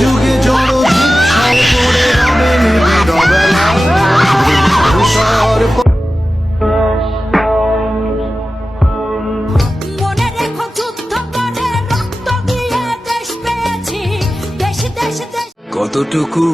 যুগে কতটুকু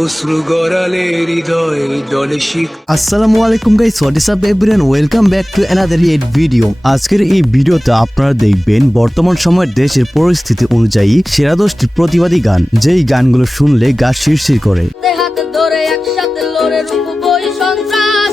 অশ্রু গড়ালে হৃদয় জলে শিখ আসসালামু আলাইকুম guys hope everyone welcome back to another yet video আজকের এই ভিডিওতে আপনারা দেখবেন বর্তমান সময়ের দেশের পরিস্থিতি অনুযায়ী সেরা দশটি প্রতিবাদী গান। যেই গানগুলো শুনলে গা শিরশির করে। হাতে ধরে একসাথে লড়ে রূপ বই সন্ত্রাস।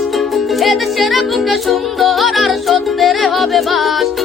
এদেশের বুকে সুন্দর আর সত্যের হবে বাস।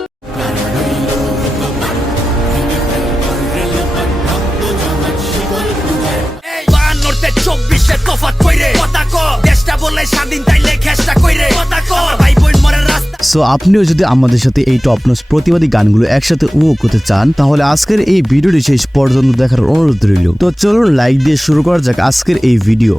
সো আপনিও যদি আমাদের সাথে এই টপ নোস প্রতিবাদী গানগুলো একসাথে উপভোগ করতে চান তাহলে আজকের এই ভিডিওটি শেষ পর্যন্ত দেখার অনুরোধ রইল। তো চলুন লাইক দিয়ে শুরু করা যাক আজকের এই ভিডিও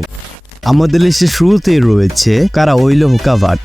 আমাদের লিস্টের শুরুতেই রয়েছে কারা ওইল কপাট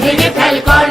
ভেঙে ফেল কর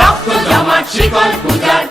রক্ত জমাট শিকল পূজার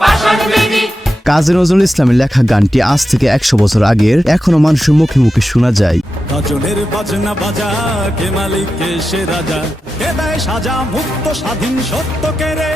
বেদী। কাজী নজরুল ইসলামের লেখা গানটি আজ থেকে একশো বছর আগের এখনও মানুষের মুখে মুখে শোনা যায়। গাজনের বাজনা বাজা কে মালিক কে সে রাজা? কে দেয় সাজা মুক্ত স্বাধীন সত্য কে রে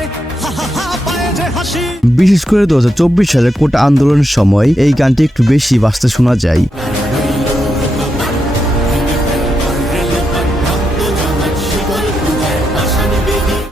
বিশেষ করে দু হাজার চব্বিশ সালে কোটা আন্দোলনের সময় এই গানটি একটু বেশি বাঁচতে শোনা যায়।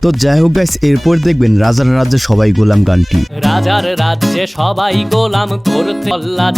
তো যাই হোক গাইস এরপর দেখবেন রাজার রাজ্যে সবাই গোলাম গানটি। রাজার রাজ্যে সবাই গোলাম করতে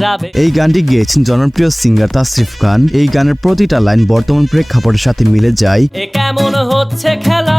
যাবে। এই গানটি গেয়েছেন জনপ্রিয় সিঙ্গার তাসরিফ খান। এই গানের প্রতিটা লাইন বর্তমান প্রেক্ষাপটের সাথে মিলে যায়। এ কেমন হচ্ছে খেলা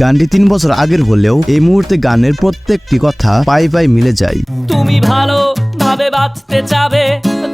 গানটি তিন বছর আগের হলেও এই মুহূর্তে গানের প্রত্যেকটি কথা পাই পাই মিলে যায়। তুমি ভালো ভাবে বাঁচতে চাবে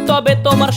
তবে তোমার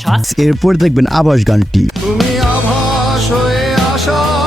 এরপর দেখবেন আবাস গানটি। তুমি আভাস হয়ে আসা।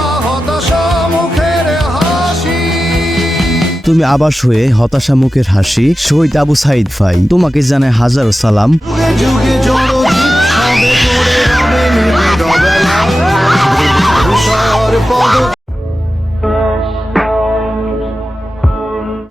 তুমি আবাস হয়ে হতাশা মুখের হাসি, শহীদ আবু সাইদ ভাই, তোমাকে জানায় হাজারো সালাম।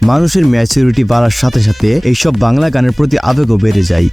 মানুষের ম্যাচুরিটি বাড়ার সাথে সাথে এইসব বাংলা গানের প্রতি আবেগও বেড়ে যায়।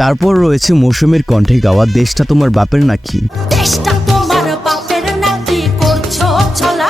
তারপর রয়েছে মৌসুমের কণ্ঠে গাওয়া দেশটা তোমার বাপের নাকি? দেশটা তোমার বাপের নাতি করছ ছলা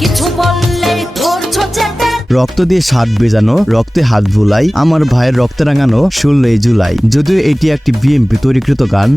কিছু বললেই ধরছো চেটে। রক্ত দিয়ে সাত বেজানো রক্তে হাত ভুলাই আমার ভাইয়ের রক্তে রাঙানো ষোলোই জুলাই। যদিও এটি একটি বিএমপি তৈরিকৃত গান।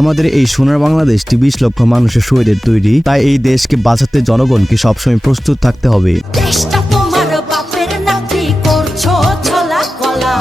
আমাদের এই সোনার বাংলাদেশটি বিশ লক্ষ মানুষের শহীদের তৈরি। তাই এই দেশকে বাঁচাতে জনগণকে সবসময় প্রস্তুত থাকতে হবে। দেশটা তোমার বাপের নাতি করছ ছলা গলা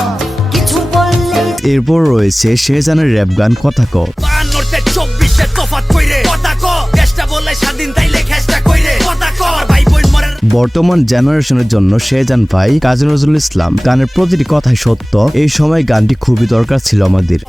কিছু বললেই এরপর রয়েছে শেহজানের র্যাপ গান কথা ক বাহান্নতে চব্বিশে তফাত কইরে। কথা ক দেশটা বললে স্বাধীন তাইলে খেসটা কইরে। কথা ক আমার ভাই বোন মরে বর্তমান জেনারেশনের জন্য শেহজান ভাই কাজী নজরুল ইসলাম গানের প্রতিটি কথাই সত্য। এই সময় গানটি খুবই দরকার ছিল আমাদের।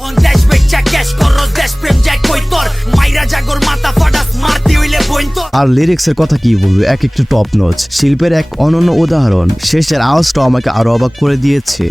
মাইরা জাগর মাথা ফাটাস মারতি হইলে বইন্ত আর লিরিক্সের কথা কি বলব? এক একটু টপ নোচ শিল্পের এক অনন্য উদাহরণ। শেষের আওয়াজটা আমাকে আরও অবাক করে দিয়েছে।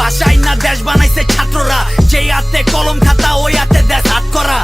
ভাষাই না দেশ বানাইছে ছাত্ররা। যেই হাতে কলম খাতা ওই হাতে দেশ হাত করা।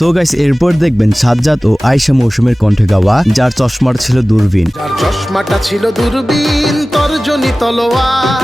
সো গাইস এরপর দেখবেন সাজ্জাদ ও আয়শা মৌসুমের কণ্ঠে গাওয়া যার চশমার ছিল দূরবীন। যার চশমাটা ছিল দূরবীন তর্জনী তলোয়ার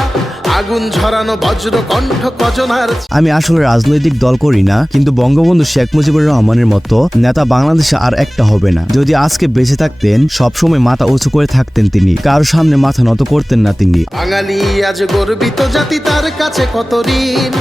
আগুন ঝরানো বজ্র কণ্ঠ কজনার। আমি আসলে রাজনৈতিক দল করি না কিন্তু বঙ্গবন্ধু শেখ মুজিবুর রহমানের মতো নেতা বাংলাদেশে আর একটা হবে না। যদি আজকে বেঁচে থাকতেন সবসময় মাথা উঁচু করে থাকতেন তিনি। কারও সামনে মাথা নত করতেন না তিনি। বাঙালি আজ গর্বিত জাতি তার কাছে কত ঋণ?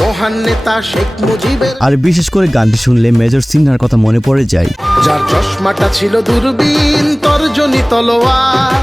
মহান নেতা শেখ মুজিবের আর বিশেষ করে গানটি শুনলে মেজর সিনহার কথা মনে পড়ে যায়। যার চশমাটা ছিল দূরবীন তর্জনী তলোয়ার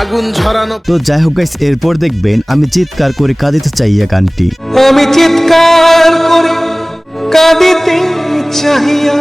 আগুন ঝরানো তো যাই হোক গাইস এরপর দেখবেন আমি চিৎকার করে কাঁদিতে চাইয়া গানটি। আমি চিৎকার করি কাঁদিতে চাহিয়া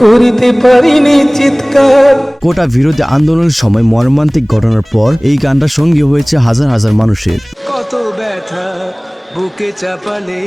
করিতে পারিনি চিৎকার। কোটা বিরোধী আন্দোলনের সময় মর্মান্তিক ঘটনার পর এই গানটা সঙ্গী হয়েছে হাজার হাজার মানুষের। কত ব্যথা বুকে চাপালে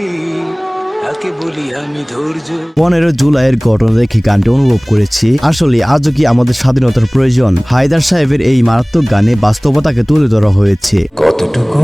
তাকে বলি আমি ধৈর্য? পনেরো জুলাইয়ের ঘটনা দেখে গানটি অনুভব করেছি। আসলে আজও কি আমাদের স্বাধীনতার প্রয়োজন? হায়দার সাহেবের এই মারাত্মক গানে বাস্তবতাকে তুলে ধরা হয়েছে। কতটুকু?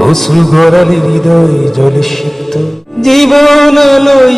অশ্রু গড়ালি হৃদয় জলে সিক্ত। জীবন আলোয়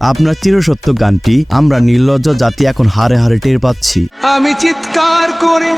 আপনার চিরসত্য গানটি আমরা নির্লজ্জ জাতি এখন হারে হারে টের পাচ্ছি। আমি চিৎকার করে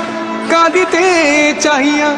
কাঁদিতে চাহিয়া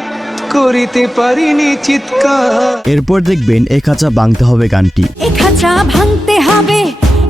করিতে পারিনি চিৎকার। এরপর দেখবেন এ খাঁচা ভাঙতে হবে গানটি। এ খাঁচা ভাঙতে হবে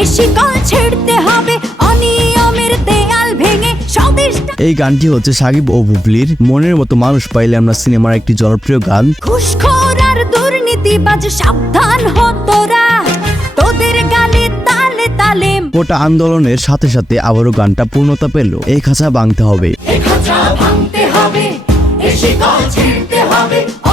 এ শিকল ছেড়তে হবে অনিয়মের দেয়াল ভেঙে এই গানটি হচ্ছে সাকিব ও বুবলির মনের মতো মানুষ পাইলে আমরা সিনেমার একটি জনপ্রিয় গান। ঘুষখোর আর দুর্নীতিবাজ সাবধান হ তোরা তোদের গালে তালে তালে গোটা আন্দোলনের সাথে সাথে আবারও গানটা পূর্ণতা পেল। এই খাঁচা বাংতে হবে। এ খাঁচা ভাঙতে হবে।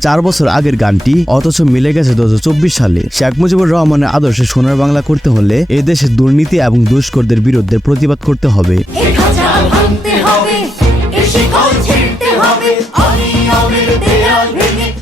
চার বছর আগের গানটি অথচ মিলে গেছে দু চব্বিশ সালে। শেখ মুজিবুর রহমানের আদর্শে সোনার বাংলা করতে হলে এদেশে দুর্নীতি এবং দুষ্করদের বিরুদ্ধে প্রতিবাদ করতে হবে।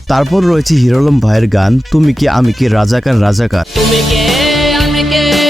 তারপর রয়েছে হিরোলম ভাইয়ের গান তুমি কি আমি কি রাজাকার রাজাকার? তুমি কে আমি কে?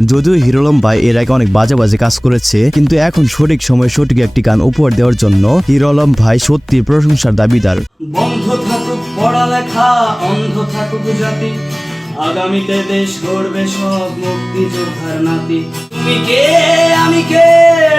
যদিও হিরোলম ভাই এর আগে অনেক বাজে বাজে কাজ করেছে কিন্তু এখন সঠিক সময়ে সঠিক একটি গান উপহার দেওয়ার জন্য হিরোলম ভাই সত্যি প্রশংসার দাবিদার। বন্ধ থাকুক পড়ালেখা অন্ধ থাকুক জাতি। আগামীতে দেশ গড়বে সব মুক্তি যোদ্ধার নাতি। তুমি কে? আমি কে?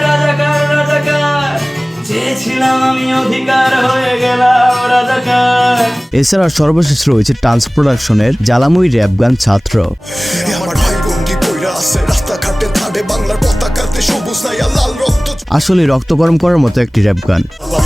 রাজাকার রাজাকার। চেয়েছিলাম আমি অধিকার হয়ে গেলাম রাজাকার। এছাড়া সর্বশেষ রয়েছে টান্স প্রোডাকশনের জ্বালাময়ী র্যাপ গান ছাত্র। আছে। রাস্তাঘাটে ধারে বাংলার পতাকাতে সবুজ নাই লাল রক্ত আসলে রক্ত গরম করার মতো একটি র্যাপ গান।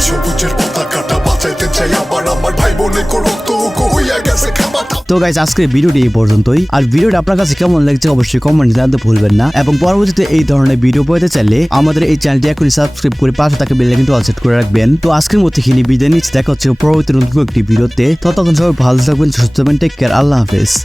সবুজের পতাকাটা বাঁচাইতে চাই আবার আমার ভাই বোনের রক্ত হইয়া গেছে খাবার তো গাইজ আজকের ভিডিওটি এই পর্যন্তই। আর ভিডিওটা আপনার কাছে কেমন লাগছে অবশ্যই কমেন্ট জানাতে ভুলবেন না। এবং পরবর্তীতে এই ধরনের ভিডিও পেতে চাইলে আমাদের এই চ্যানেলটি এখনই সাবস্ক্রাইব করে পাশে থাকা বেল কিন্তু অল সেট করে রাখবেন। তো আজকের মধ্যে এখানে বিদায় নিচ্ছি। দেখা হচ্ছে পরবর্তী নতুন একটি ভিডিওতে। ততক্ষণ সবাই ভালো থাকবেন সুস্থ থাকবেন টেক কেয়ার আল্লাহ হাফেজ।